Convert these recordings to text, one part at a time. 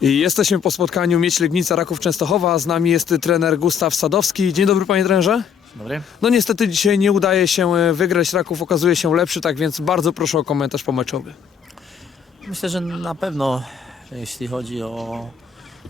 Jesteśmy po spotkaniu Mieć Legnica Raków Częstochowa. Z nami jest trener Gustaw Sadowski. Dzień dobry panie trenerze. Dobry. No niestety dzisiaj nie udaje się e, wygrać. Raków okazuje się lepszy, tak więc bardzo proszę o komentarz pomeczowy. Myślę, że na pewno jeśli chodzi o,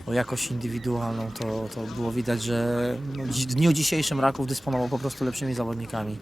o jakość indywidualną, to, to było widać, że no, w dniu dzisiejszym Raków dysponował po prostu lepszymi zawodnikami.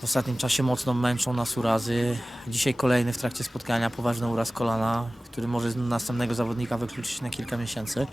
W ostatnim czasie mocno męczą nas urazy. Dzisiaj kolejny w trakcie spotkania poważny uraz kolana, który może następnego zawodnika wykluczyć na kilka miesięcy.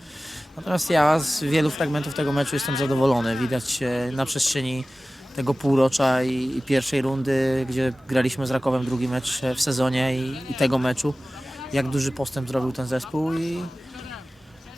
Natomiast ja z wielu fragmentów tego meczu jestem zadowolony. Widać e, na przestrzeni tego półrocza i, i pierwszej rundy, gdzie graliśmy z Rakowem drugi mecz e, w sezonie i, i tego meczu, jak duży postęp zrobił ten zespół i,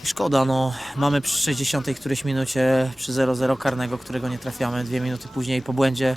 i szkoda, no mamy przy 60 którejś minucie przy 0-0 karnego, którego nie trafiamy, dwie minuty później po błędzie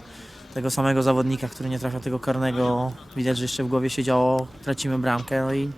tego samego zawodnika, który nie trafia tego karnego, widać, że jeszcze w głowie się działo, tracimy bramkę, no i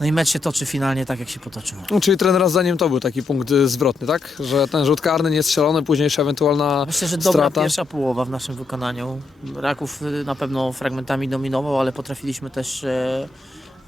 no i mecz się toczy finalnie tak, jak się potoczył. No, Czyli trenera zdaniem to był taki punkt e, zwrotny, tak? Że ten rzut karny nie strzelony, późniejsza ewentualna Myślę, że dobra strata. pierwsza połowa w naszym wykonaniu. Raków y, na pewno fragmentami dominował, ale potrafiliśmy też e,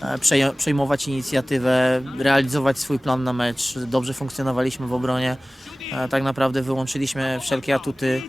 e, przeja- przejmować inicjatywę, realizować swój plan na mecz. Dobrze funkcjonowaliśmy w obronie. E, Tak naprawdę wyłączyliśmy wszelkie atuty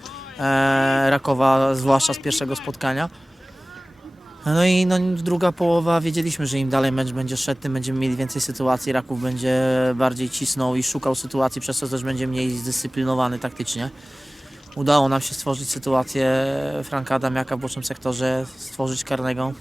Rakowa, zwłaszcza z pierwszego spotkania. No i no, druga połowa, wiedzieliśmy, że im dalej mecz będzie szedł, tym będziemy mieli więcej sytuacji. Raków będzie bardziej cisnął i szukał sytuacji, przez to też będzie mniej zdyscyplinowany taktycznie. Udało nam się stworzyć sytuację Franka Adamiaka w bocznym sektorze, stworzyć karnego.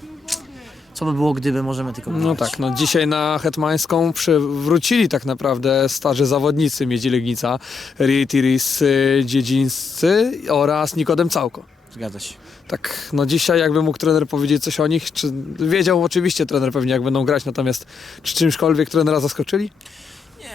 Co by było, gdyby możemy tylko No tak, no dzisiaj na Hetmańską przywrócili tak naprawdę starzy zawodnicy Miedzi Legnica, Rietiris y, Dziedzińscy oraz Nikodem Całko. Zgadza się. Tak, no dzisiaj jakby mógł trener powiedzieć coś o nich, czy wiedział oczywiście trener pewnie jak będą grać, natomiast czy czymśkolwiek trenera zaskoczyli?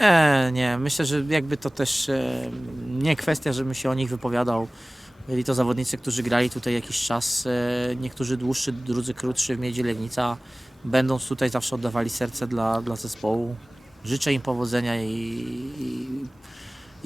Nie, nie. Myślę, że jakby to też e, nie kwestia, żebym się o nich wypowiadał. Byli to zawodnicy, którzy grali tutaj jakiś czas, e, niektórzy dłuższy, drudzy krótszy w Miedzi Legnica. Będąc tutaj zawsze oddawali serce dla, dla zespołu. Życzę im powodzenia i, i,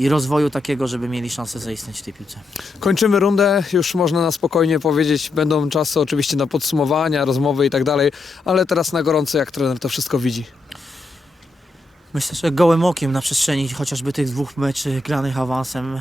i rozwoju takiego, żeby mieli szansę zaistnieć w tej piłce. Kończymy rundę, już można na spokojnie powiedzieć, będą czasy oczywiście na podsumowania, rozmowy i tak dalej, ale teraz na gorąco jak trener to wszystko widzi. Myślę, że gołym okiem na przestrzeni chociażby tych dwóch meczy granych awansem e,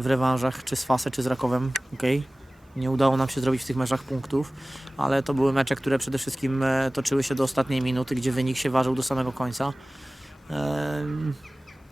w rewanżach, czy z Fasę, czy z Rakowem, okej. Nie udało nam się zrobić w tych meczach punktów, ale to były mecze, które przede wszystkim e, toczyły się do ostatniej minuty, gdzie wynik się ważył do samego końca.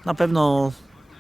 Na pewno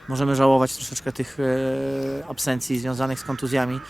możemy żałować troszeczkę tych e, absencji związanych z kontuzjami,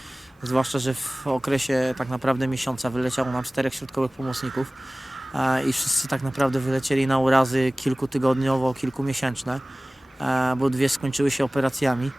zwłaszcza, że w okresie tak naprawdę miesiąca wyleciało nam czterech środkowych pomocników i wszyscy tak naprawdę wylecieli na urazy kilkutygodniowo, kilkumiesięczne, e, bo dwie skończyły się operacjami.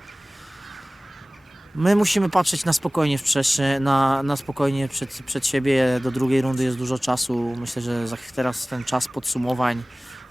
My musimy patrzeć na spokojnie w przestrzeń, na, na spokojnie przed, przed siebie. Do drugiej rundy jest dużo czasu. Myślę, że teraz ten czas podsumowań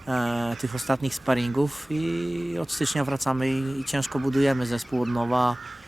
e, tych ostatnich sparingów i od stycznia wracamy i, i ciężko budujemy zespół od nowa, e,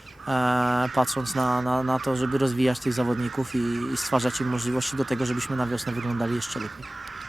patrząc na, na, na to, żeby rozwijać tych zawodników i, i stwarzać im możliwości do tego, żebyśmy na wiosnę wyglądali jeszcze lepiej.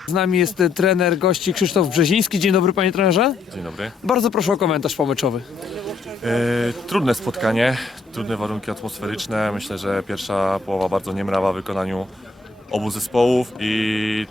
Z nami jest y, trener gości Krzysztof Brzeziński. Dzień dobry panie trenerze. Dzień dobry. Bardzo proszę o komentarz pomeczowy. E, trudne spotkanie, trudne warunki atmosferyczne. Myślę, że pierwsza połowa bardzo niemrawa w wykonaniu obu zespołów i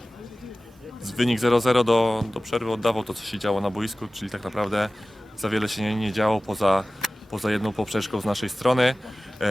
z wynik 0-0 do, do przerwy oddawał to, co się działo na boisku, czyli tak naprawdę za wiele się nie, nie działo poza, poza jedną poprzeczką z naszej strony. E,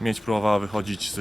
mieć próbowała wychodzić z,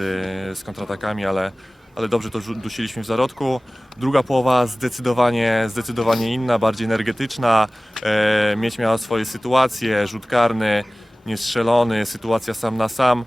z kontratakami, ale, ale dobrze to dusiliśmy w zarodku. Druga połowa zdecydowanie, zdecydowanie inna, bardziej energetyczna. E, mieć miała swoje sytuacje, rzut karny, niestrzelony, sytuacja sam na sam.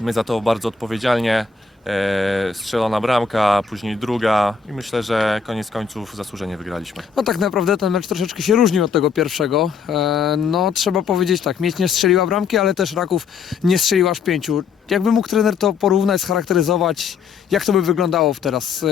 My za to bardzo odpowiedzialnie. E, strzelona bramka, później druga i myślę, że koniec końców zasłużenie wygraliśmy. No tak naprawdę ten mecz troszeczkę się różnił od tego pierwszego. E, no trzeba powiedzieć tak, Miedź nie strzeliła bramki, ale też Raków nie strzelił aż pięciu. Jakby mógł trener to porównać, scharakteryzować, jak to by wyglądało teraz? E,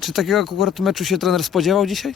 czy takiego akurat meczu się trener spodziewał dzisiaj?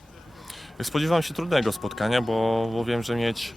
Spodziewałem się trudnego spotkania, bo, bo wiem, że mieć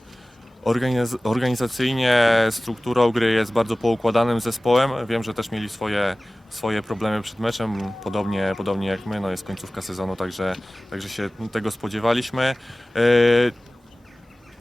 organiz organizacyjnie strukturą gry jest bardzo poukładanym zespołem. Wiem, że też mieli swoje, swoje problemy przed meczem, podobnie, podobnie jak my. No jest końcówka sezonu, także, także się tego spodziewaliśmy. E,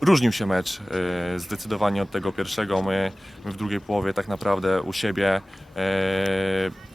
Różnił się mecz e, zdecydowanie od tego pierwszego. My, my w drugiej połowie tak naprawdę u siebie e,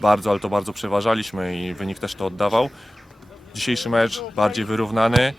bardzo, ale to bardzo przeważaliśmy i wynik też to oddawał. dzisiejszy mecz bardziej wyrównany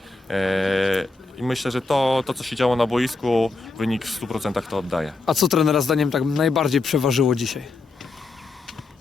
i myślę, że to, to co się działo na boisku, wynik w 100% to oddaje. A co trenera zdaniem tak najbardziej przeważyło dzisiaj?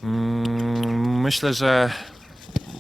Mm, Myślę, że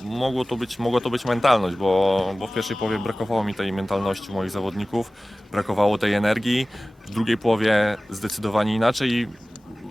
mogło to być, mogła to być mentalność, bo, bo w pierwszej połowie brakowało mi tej mentalności u moich zawodników, brakowało tej energii, w drugiej połowie zdecydowanie inaczej i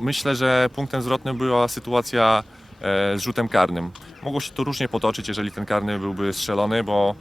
myślę, że punktem zwrotnym była sytuacja e, z rzutem karnym. Mogło się to różnie potoczyć, jeżeli ten karny byłby strzelony, bo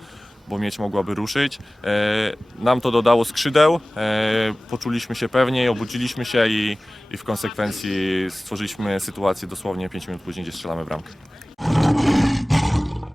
bo mieć mogłaby ruszyć. E, nam to dodało skrzydeł, e, poczuliśmy się pewniej, obudziliśmy się i, i w konsekwencji stworzyliśmy sytuację dosłownie 5 minut później, gdzie strzelamy bramkę.